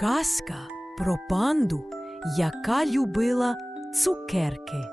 Казка про панду, яка любила цукерки.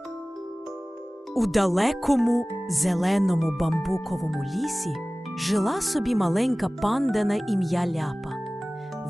У далекому зеленому бамбуковому лісі жила собі маленька панда на ім'я Ляпа.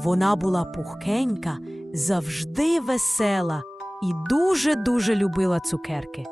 Вона була пухкенька, завжди весела і дуже-дуже любила цукерки.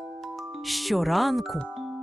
Щоранку,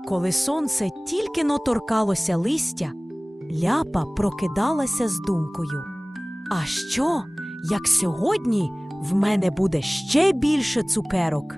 коли сонце тільки но торкалося листя, ляпа прокидалася з думкою. А що, як сьогодні в мене буде ще більше цукерок?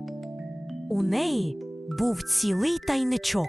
У неї був цілий тайничок,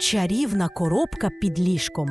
чарівна коробка під ліжком,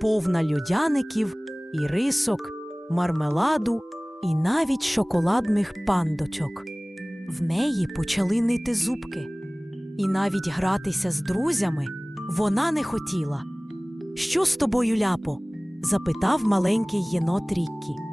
повна льодяників, і рисок, мармеладу і навіть шоколадних пандочок. В неї почали нити зубки, і навіть гратися з друзями вона не хотіла. Що з тобою, ляпо? запитав маленький єнот Ріккі.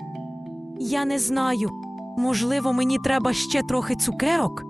Я не знаю. Можливо, мені треба ще трохи цукерок,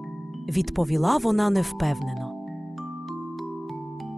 відповіла вона невпевнено.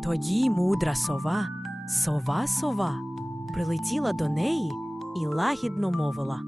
Тоді мудра сова, сова сова, прилетіла до неї і лагідно мовила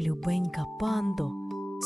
Любенька пандо,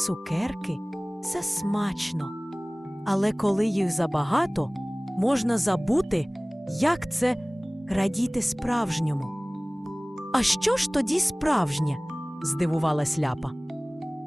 цукерки це смачно. Але коли їх забагато, можна забути, як це радіти справжньому. А що ж тоді справжнє? Здивувалась ляпа.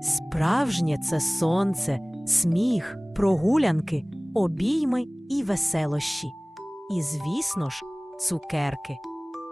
Справжнє це сонце, сміх, прогулянки, обійми і веселощі. І, звісно ж, цукерки.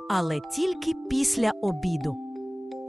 Але тільки після обіду.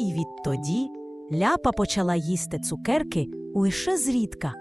І відтоді ляпа почала їсти цукерки лише зрідка.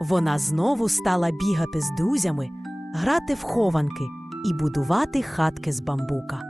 Вона знову стала бігати з друзями, грати в хованки і будувати хатки з бамбука.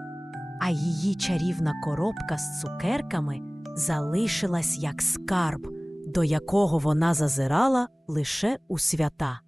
А її чарівна коробка з цукерками залишилась як скарб, до якого вона зазирала лише у свята.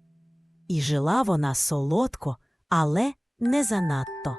І жила вона солодко, але не занадто.